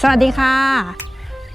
สวัสดีค่ะ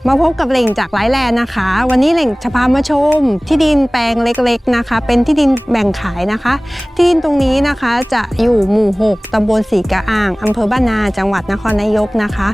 มาพบกับเหล่งจากไลฟ์แลนนะคะ วันนี้เหล่งจะพามาชม ที่ดินแปลงเล็กๆนะคะ เป็นที่ดินแบ่งขายนะคะ ที่ดินตรงนี้นะคะจะอยู่หมู่ 6 ตำบลสีกระอ่างอำเภอบ้านนา จังหวัดนครนายกนะคะ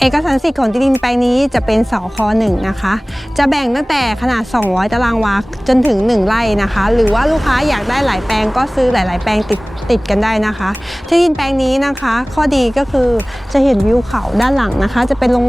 เอกสารสิทธิ์ของที่ดินแปลงนี้จะเป็นสคหนึ่งนะคะ จะแบ่งตั้งแต่ขนาด 200 ตารางวาจนถึง 1 ไร่นะคะ หรือว่าลูกค้าอยากได้หลายแปลงก็ซื้อหลาย ๆ แปลงติด ติดกันได้นะคะ ที่ดินแปลงนี้นะคะ ข้อดีก็คือจะเห็นวิวเขาด้านหลังนะคะ จะเป็นลง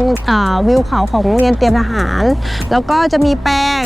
วิวเขาของโรงเรียนเตรียมทหาร แล้วก็จะมีแปลง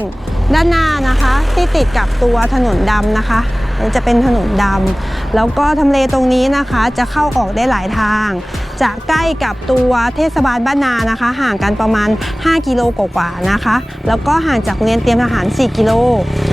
ด้านหน้านะคะ ที่ติดกับตัวถนนดำนะคะ จะเป็นถนนดำแล้วก็ทำเลตรงนี้นะคะจะเข้าออกได้หลายทาง จะใกล้กับตัวเทศบาลบ้านนานะคะ ห่างกันประมาณ 5 กิโลกว่าๆนะคะ แล้วก็ห่างจากโรงเรียนเตรียมทหาร 4 กิโล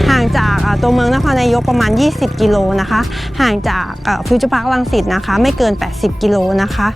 ห่างจากตัวเมืองนครนายกประมาณ 20 กิโลนะคะ ห่างจากฟิวเจอร์พาร์คลังสิตนะคะ ไม่เกิน 80 กิโลนะคะ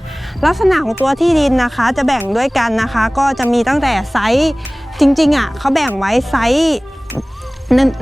ลักษณะของตัวที่ดินนะคะจะแบ่งด้วยกันนะคะ ก็จะมีตั้งแต่ไซส์จริงๆอะเขาแบ่งไว้ไซส์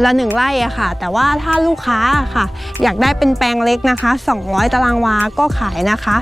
ละหนึ่งไร่อะค่ะ แต่ว่าถ้าลูกค้าค่ะ อยากได้เป็นแปลงเล็กนะคะ 200 ตารางวาก็ขายนะคะ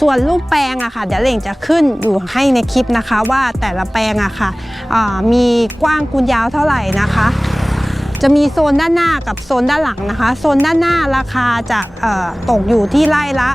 ส่วนรูปแปลงอะค่ะ เดี๋ยวเล่งจะขึ้นอยู่ให้ในคลิปนะคะ ว่าแต่ละแปลงอะค่ะมีกว้างคูณยาวเท่าไหร่นะคะ จะมีโซนด้านหน้ากับโซนด้านหลังนะคะ โซนด้านหน้าราคาจะตกอยู่ที่ไร่ละ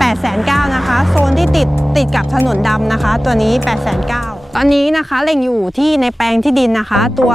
8 9 0 0 0นะคะ โซนที่ติดติดกับถนนดำนะคะ ตัวนี้ 8 9 0 0 0 ตอนนี้นะคะเล็งอยู่ที่ในแปลงที่ดินนะคะ ตัว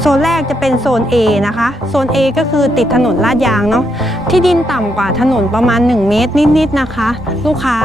โซนแรกจะเป็นโซน A นะคะ โซน A ก็คือติดถนนลาดยางเนาะที่ดินต่ำกว่าถนนประมาณ 1 เมตรนิดๆนะคะ ลูกค้า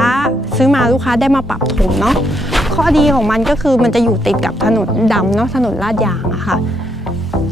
ซื้อมาลูกค้าได้มาปรับถมเนาะข้อดีของมันก็คือมันจะอยู่ติดกับถนนดำเนาะถนนลาดยางอะค่ะ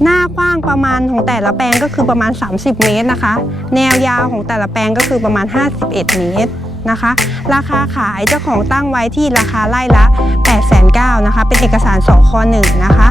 หน้ากว้างประมาณของแต่ละแปลงก็คือประมาณ 30 เมตรนะคะ แนวยาวของแต่ละแปลงก็คือประมาณ 51 เมตร นะคะ ราคาขายเจ้าของตั้งไว้ที่ราคาไร่ละ 8 9 0 0 0นะคะ เป็นเอกสารสค1นะคะ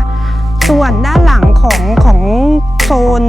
ส่วนด้านหลังของของโซน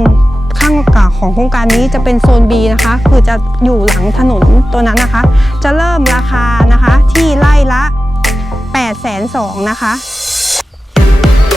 ข้างกับของโครงการนี้จะเป็นโซน B นะคะ คือจะอยู่หลังถนนตัวนั้นนะคะ จะเริ่มราคานะคะที่ไร่ละ 8 2 0 0 0นะคะ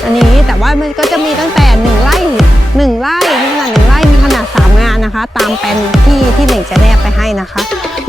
อันนี้แต่ว่ามันก็จะมีตั้งแต่1ไร่1ไร่มีขนาด1ไร่มีขนาด 3 งานนะคะ ตามแปลนที่ที่เหน่งจะแนบไปให้นะคะ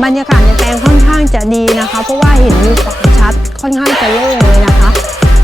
บรรยากาศในแปลงค่อนข้างจะดีนะคะ เพราะว่าเห็นวิวเขาชัดค่อนข้างจะโล่งเลยนะคะ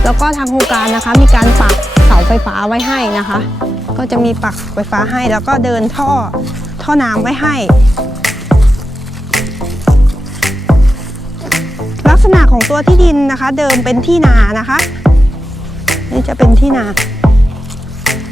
แล้วก็ทางโครงการนะคะมีการปักเสาไฟฟ้าไว้ให้นะคะ ก็จะมีปักไฟฟ้าให้แล้วก็เดินท่อท่อน้ำไว้ให้ ลักษณะของตัวที่ดินนะคะ เดิมเป็นที่นานะคะ นี่จะเป็นที่นา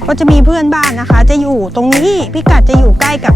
ก็จะมีเพื่อนบ้านนะคะ จะอยู่ตรงนี้พิกัดจะอยู่ใกล้กับ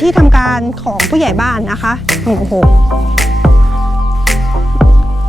ที่ทำการของผู้ใหญ่บ้านนะคะโอ้โห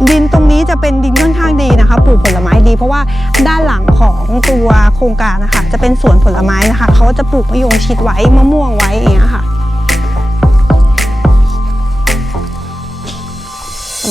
ดินตรงนี้จะเป็นดินค่อนข้างดีนะคะปลูกผลไม้ดี เพราะว่าด้านหลังของตัวโครงการนะคะ จะเป็นสวนผลไม้นะคะเขาจะปลูกมะยงชิดไว้มะม่วงไว้อย่างเงี้ยค่ะ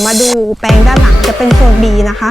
มาดูแปลงด้านหลังจะเป็นโซน B นะคะ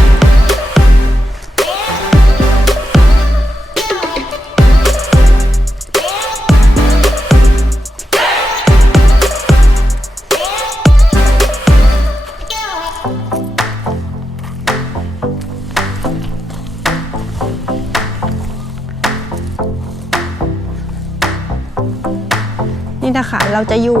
เราจะอยู่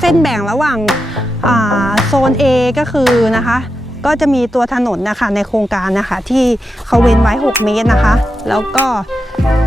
เส้นแบ่งระหว่างโซน A ก็คือนะคะ ก็จะมีตัวถนนนะคะในโครงการนะคะ ที่เขาเว้นไว้ 6 เมตรนะคะ แล้วก็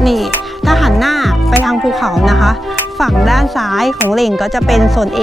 นี่ถ้าหันหน้าไปทางภูเขานะคะ ฝั่งด้านซ้ายของเหล่งก็จะเป็นโซน A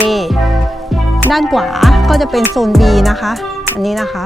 ด้านขวาก็จะเป็นโซน B นะคะ อันนี้นะคะ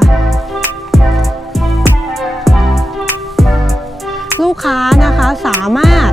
ลูกค้านะคะสามารถ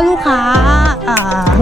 าลูกค้า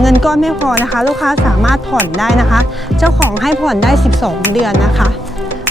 เงินก้อนไม่พอนะคะ ลูกค้าสามารถผ่อนได้นะคะ เจ้าของให้ผ่อนได้ 12 เดือนนะคะ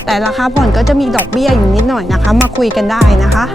แต่ราคาผ่อนก็จะมีดอกเบี้ยอยู่นิดหน่อยนะคะ มาคุยกันได้นะคะ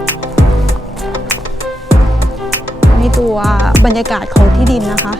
นี่ตัวบรรยากาศของที่ดินนะคะ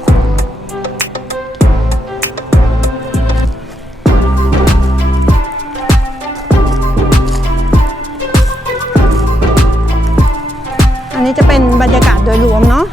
อันนี้จะเป็นบรรยากาศโดยรวมเนาะ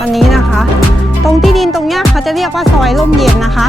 อนนี้นะคะ ตรงที่ดินตรงเนี้ยเขาจะเรียกว่าซอยร่มเย็นนะคะ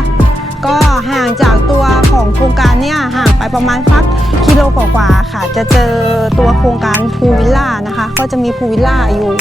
ก็ห่างจากตัวของโครงการเนี่ยห่างไปประมาณสักกิโลกว่าๆค่ะ จะเจอตัวโครงการพูวิลล่านะคะ ก็จะมีพูวิลล่าอยู่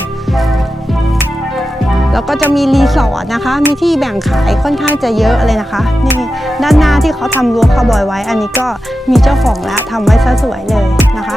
แล้วก็จะมีรีสอร์ทนะคะ มีที่แบ่งขายค่อนข้างจะเยอะเลยนะคะ นี่ด้านหน้าที่เขาทำรั้วคาวบอยไว้ อันนี้ก็มีเจ้าของแล้วทำไว้ซะสวยเลยนะคะ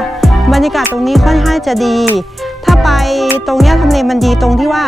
บรรยากาศตรงนี้ค่อนข้างจะดี ถ้าไปตรงนี้ทำเลมันดีตรงที่ว่า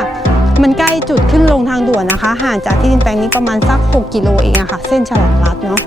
มันใกล้จุดขึ้นลงทางด่วนนะคะ ห่างจากที่ดินแปลงนี้ประมาณสัก 6 กิโลเองอะค่ะ เส้นฉลองรัฐเนาะ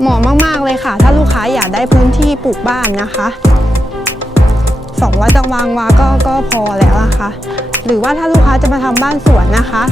เหมาะมาก ๆ เลยค่ะ ถ้าลูกค้าอยากได้พื้นที่ปลูกบ้านนะคะ200ตารางวาก็ก็พอแล้วนะคะ หรือว่าถ้าลูกค้าจะมาทำบ้านสวนนะคะ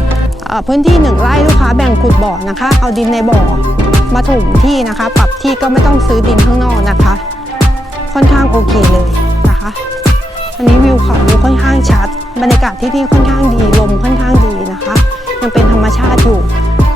พื้นที่1ไร่ลูกค้าแบ่งขุดบ่อนะคะ เอาดินในบ่อมาถมที่นะคะ ปรับที่ก็ไม่ต้องซื้อดินข้างนอกนะคะ ค่อนข้างโอเคเลยนะคะ วิวเขาค่อนข้างชัด บรรยากาศที่นี่ค่อนข้างดีลมค่อนข้างดีนะคะยังเป็นธรรมชาติอยู่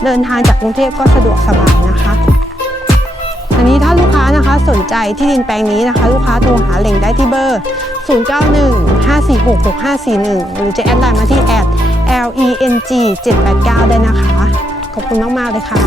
เดินทางจากกรุงเทพก็สะดวกสบายนะคะอันนี้ถ้าลูกค้านะคะสนใจที่ดินแปลงนี้นะคะ ลูกค้าโทรหาเหล่งได้ที่เบอร์ 0915466541 หรือจะแอดไลน์มาที่แอด leng 789ได้นะคะ ขอบคุณมาก ๆ เลยค่ะ